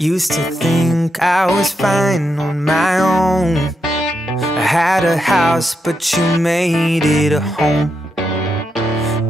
Used to think I was fine on my own. I had a house, but you made it a home.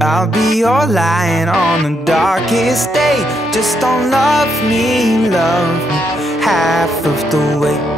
I'll be your light on the darkest day. Just don't love me, love me half of the way.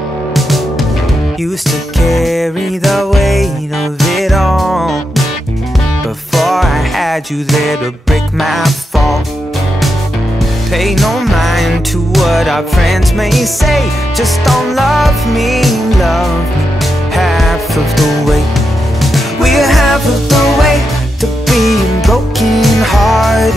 Used to carry the weight of it all. Before I had you there to break my fall. Pay no mind to what our friends may say. Just don't love me, love me half of the way. We're half of the way to being broken hearted.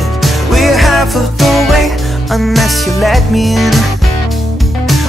We're half of the way unless you let me in.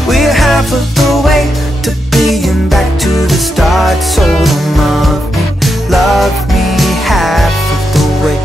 We're half of the way to being back to the start. So don't love me, love me half of the way.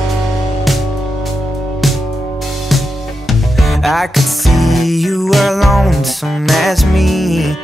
I could see you were lonesome as me.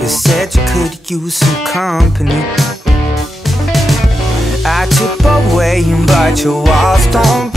You said you could use some company. I tip away, but your walls don't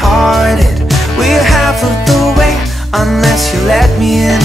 hearted. We're half of the way unless you let me in.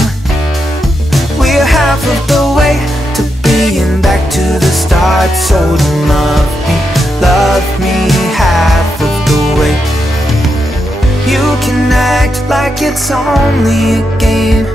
We're half of the way to being back to the start. So love me, love me half of the way. You can act like it's only a game.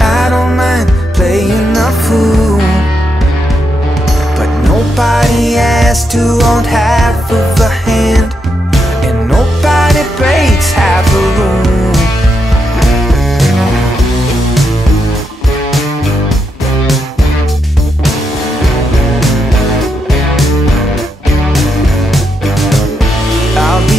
I don't mind playing the fool. But nobody has to own half of a hand.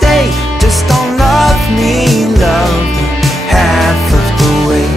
Day. Just don't love me, love me half of the way.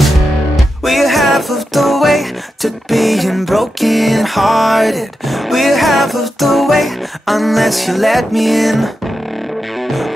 We're half of the way to being broken hearted. We're half of the way unless you let me in.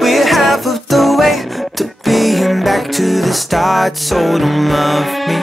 We're half of the way to being back to the start. So don't love me,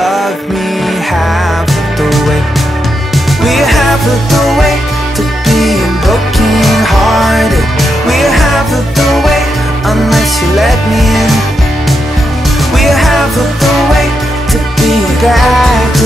love me half of the way. We're half of the way to being broken hearted. We're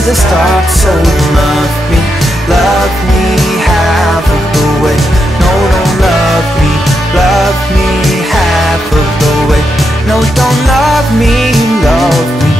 the start. So love me, love me half of the way. No, don't love me, love me half of the way. No, don't love me, love me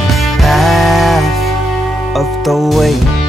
half of the way.